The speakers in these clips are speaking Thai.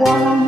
วง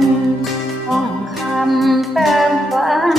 ห้องคำเติมฝัน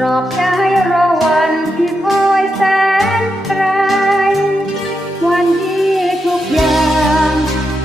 รอบใจรอวันที่คอยแสนไกลวันที่ทุกอย่าง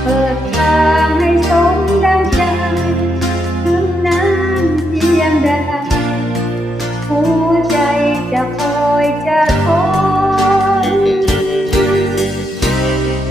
เปิดทางให้สมดังใจถึงนั้ำเพียงใดหัวใจจะคอยจะคอย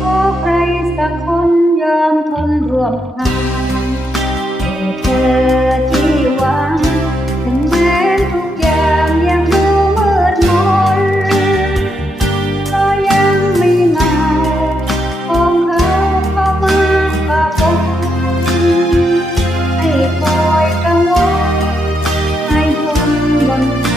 ขอใครสักคนยอมทนร่วมทาง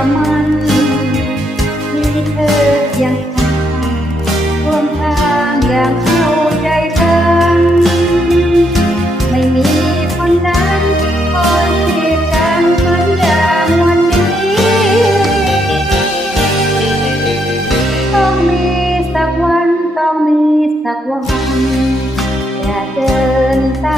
เ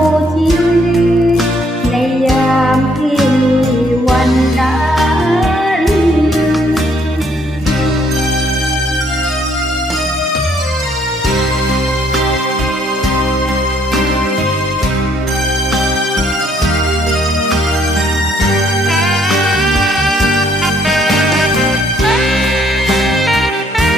ผู้ชี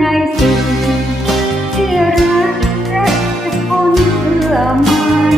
ในสิ่งที่รักและจะคนเพื่อมัน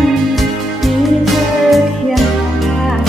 มีเธอเคียงข้าง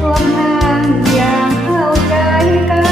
ร่วมทางอย่างเข้าใจกั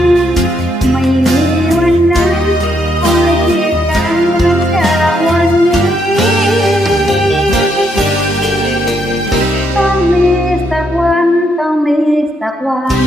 น ไม่มีวันนั้นคอยที่กันเหมือนอย่างวันนี้ ต้องมีสักวันต้องมีสักวัน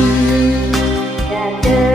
จะเดินตามฝัน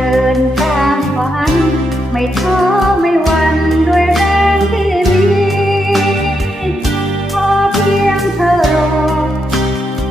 ไม่ท้อไม่หวั่นด้วยแรงที่มีขอเพียงเธอรอ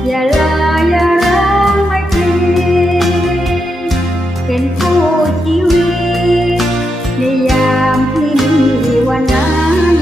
อย่าลาอย่าร้างไม่ปลีเป็นผู้ชีวิตในยามที่มีวันนั้น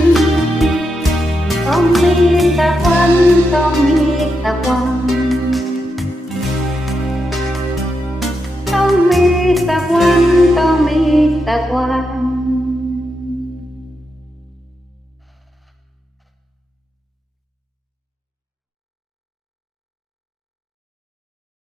ต้องมีสักวันต้องมีสักวันต้องมีสักวัน that's why